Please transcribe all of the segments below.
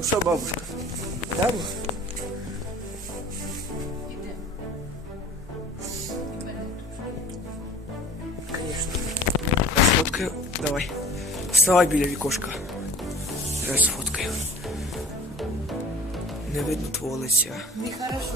Ну що, бабушка? Конечно. Сфоткаю. Давай. Вставай біля вікошка. Зараз сфоткаю. Не видно твого лиця. Нехорошо.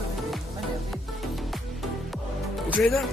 Уже йдемо?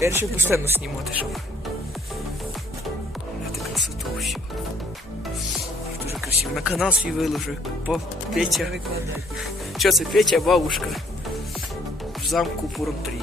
Я ще постійно знімати, щоб. Мати красоту всю. Дуже. На канал свій виложу. По Петя. Що це Петя, бабушка? В замку Пуром-3.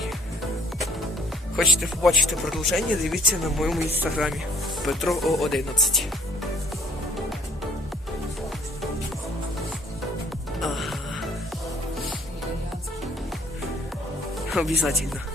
Хочете побачити продовження, дивіться на моєму інстаграмі Петро О11. Ага. Обязательно.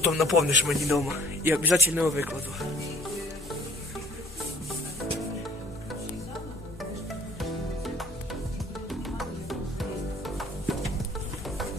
Потом напомнишь мені дома. Я обязательно его выкладу.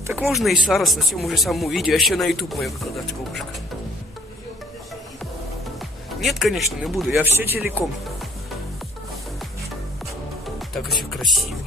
Так можна і зараз на цьому ж самому відео, а ще на YouTube моє викладати бабушка. Нет, конечно, не буду. Я все целиком. Так все красиво.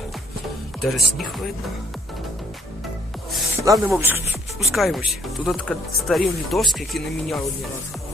Даже сніг видно. Ладно, бабушка, спускаємось. Тут така старинні доски, які не міняли ні разу.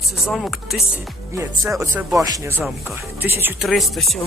Це замок тисяч... Ні, це оце башня замка. 1307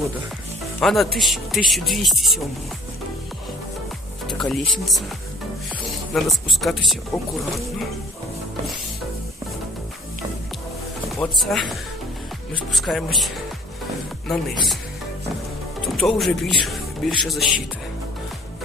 года. А на 1207. Така лестниця. Надо спускатися акуратно. Оце ми спускаємось на низ. Тут то вже більш, більше защити.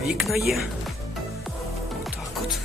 Вікна є. Отак от.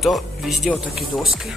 То везде отакі доски.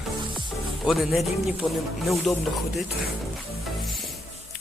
Вони не рівні, по ним неудобно ходити.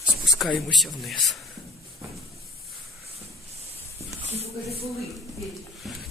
Спускаємося вниз.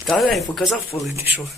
Та я показав поли, ти що?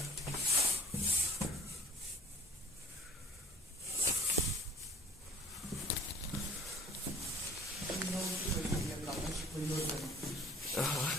Ага.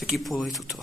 Такі поли тут.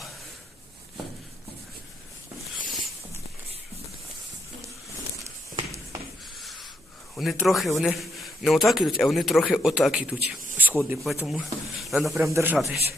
Вони трохи, вони не отак ідуть, а вони трохи отак ідуть. Сходи, тому треба прям держатись.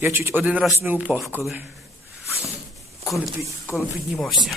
Я чуть один раз не упав, коли, коли, коли піднімався.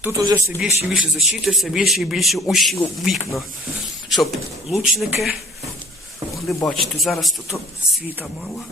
Тут уже все більше і більше защити, все більше і більше ущі вікна, щоб лучники могли бачити. Зараз тут світа мало.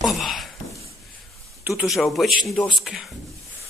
Опа. Тут уже обичні доски.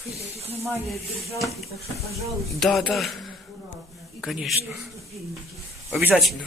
Тут немає державки, так що, пожалуйста, Да, да, конечно. Обязательно.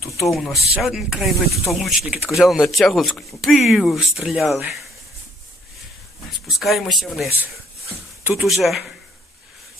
Тут у нас ще один краєвид, тут лучники так взяли натягували, ск- пів, стріляли. Спускаємося вниз. Тут уже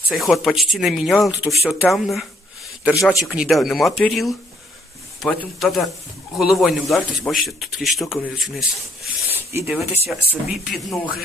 цей ход почти не міняли, тут все темно. Держачок ніде нема періл. Поэтому треба головою не вдаритись, бачите, тут такі штуки вони йдуть вниз. І дивитися собі під ноги.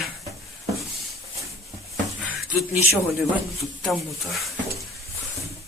Тут нічого не видно, тут темнота.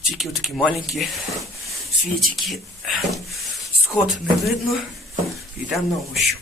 Тільки отакі маленькі світики. Сход не видно. Йдемо на ощуп.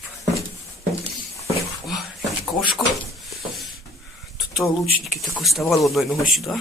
О, і кошку. Тут то лучники так ставали одною ногою сюди.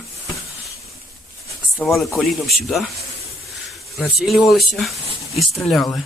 Ставали коліном сюди. Націлювалися і стріляли.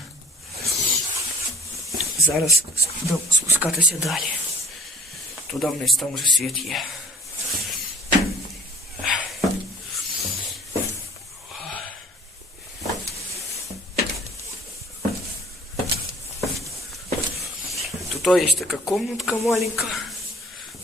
Зараз будемо спускатися далі. Туди вниз там вже світ є. Тут є така комнатка маленька,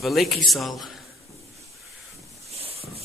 великий зал.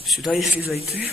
Сюди, якщо зайти,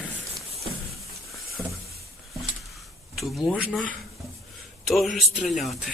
то можна теж стріляти.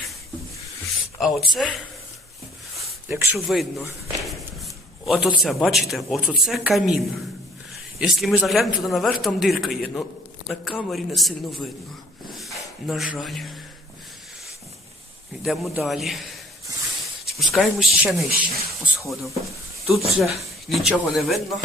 А оце, якщо видно, от оце, бачите, от оце камін. Якщо ми заглянемо туди наверх, там дирка є, ну на камері не сильно видно. На жаль. Йдемо далі. Спускаємось ще нижче по сходам. Тут вже нічого не видно.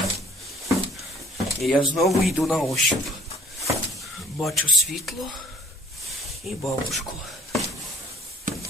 І я знову йду на ощуп. Бачу світло і бабушку.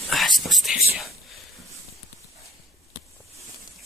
А, спустився.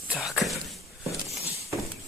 Так.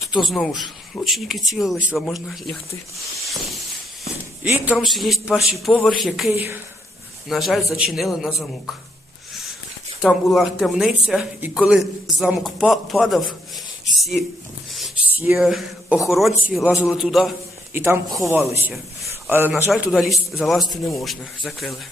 Тут знову ж лучники цілились, а можна лягти. І там ще є перший поверх, який, на жаль, зачинили на замок. Там була темниця, і коли замок па- падав, всі, всі охоронці лазили туди і там ховалися. Але, на жаль, туди ліз, залазити не можна, закрили.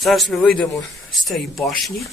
Зараз ми вийдемо з цієї башні,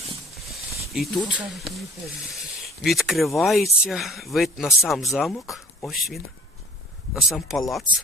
і тут відкривається вид на сам замок. Ось він. На сам палац.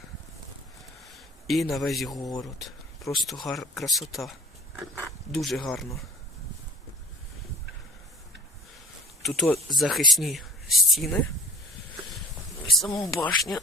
І на весь город. Просто гар... красота. Дуже гарно. Тут захисні стіни. І сама башня,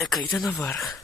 яка йде наверх.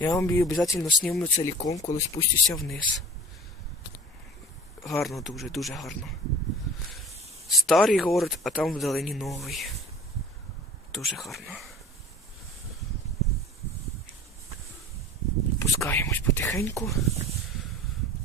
Я вам її обов'язково зніму цілком, коли спустюся вниз. Гарно дуже, дуже гарно. Старий город, а там вдалині новий. Дуже гарно. Пускаємось потихеньку.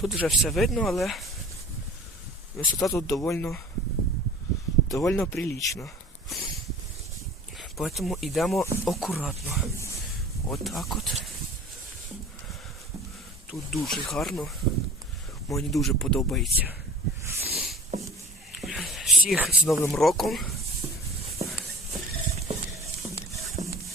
Тут вже все видно, але висота тут довольно, довольно прилічна. Поэтому йдемо акуратно. Отак от. Тут дуже гарно. Мені дуже подобається. Всіх з Новим роком.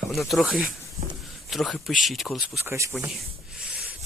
Вона трохи трохи пищить, коли спускаюсь по ній.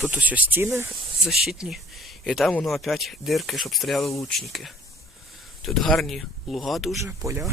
Тут ось стіни защитні, і там воно опять дирки, щоб стріляли лучники. Тут гарні луга дуже, поля.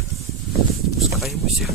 Спускаємося.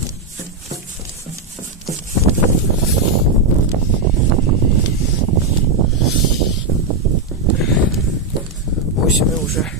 Ось ми вже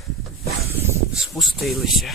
спустилися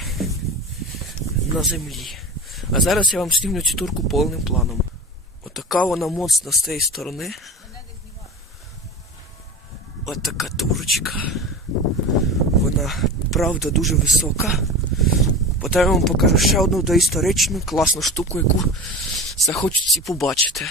на землі. А зараз я вам знімлю цю турку повним планом. Отака вона моцна з цієї сторони. Отака турочка. Вона правда дуже висока. Потім я вам покажу ще одну доісторичну класну штуку, яку захочуть всі побачити.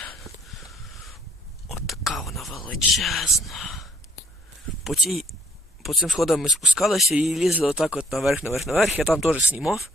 Отака вона величезна. По цій по цим сходам ми спускалися і лізли отак от наверх, наверх, наверх. Я там теж знімав.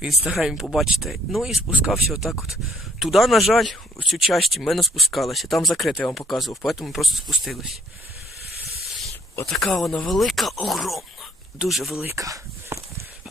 В інстаграмі побачите. Ну і спускався отак от. Туди, на жаль, в цю часть ми не спускалися. Там закрите я вам показував, поэтому просто спустились. Отака вона велика, огромна, дуже велика.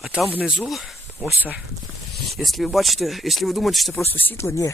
А там внизу, ось. Якщо ви бачите, якщо ви думаєте, що це просто світло, ні.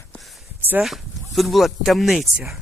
Це тут була темниця.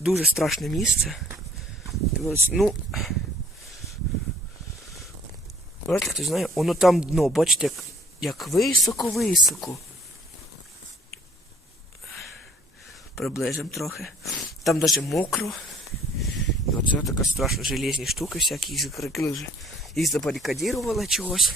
Дуже страшне місце. Ну. Ли хтось знає, воно там дно, бачите, як, як високо-високо. Приблизимо трохи. Там навіть мокро. І оце така страшна железні штуки всякі, їх закрили вже. Їх забарикадірували чогось.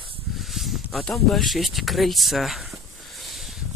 А там далі є крильце.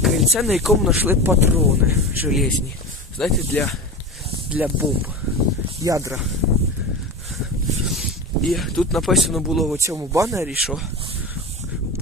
Крильце, на якому знайшли патрони железні. Знаєте, для, для бомб. Ядра. І тут написано було в цьому банері, що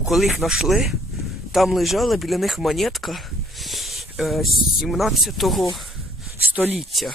коли їх знайшли, там лежала біля них монетка е, 17 століття.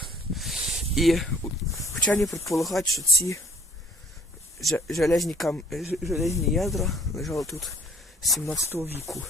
І вчені предполагають, що ці же- железні, кам... железні ядра лежали тут з 17 віку.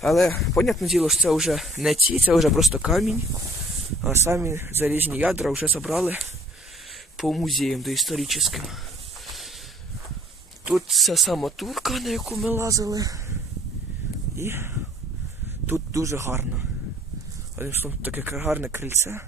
Але, понятне діло, що це вже не ці, це вже просто камінь. А самі залізні ядра вже забрали по музеям доісторичним. Тут ця сама турка, на яку ми лазили. І тут дуже гарно. Одним словом, таке гарне крильце.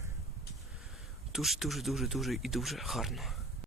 Дуже, дуже, дуже, дуже і дуже гарно.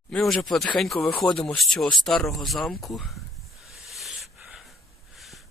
Ми вже потихеньку виходимо з цього старого замку.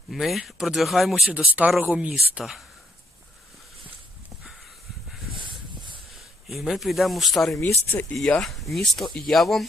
Ми продвигаємося до старого міста. І ми підемо в старе місце, і я, місто, і я вам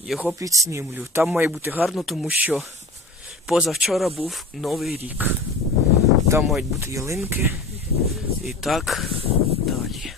його підснімлю. Там має бути гарно, тому що позавчора був Новий рік. Там мають бути ялинки і так далі.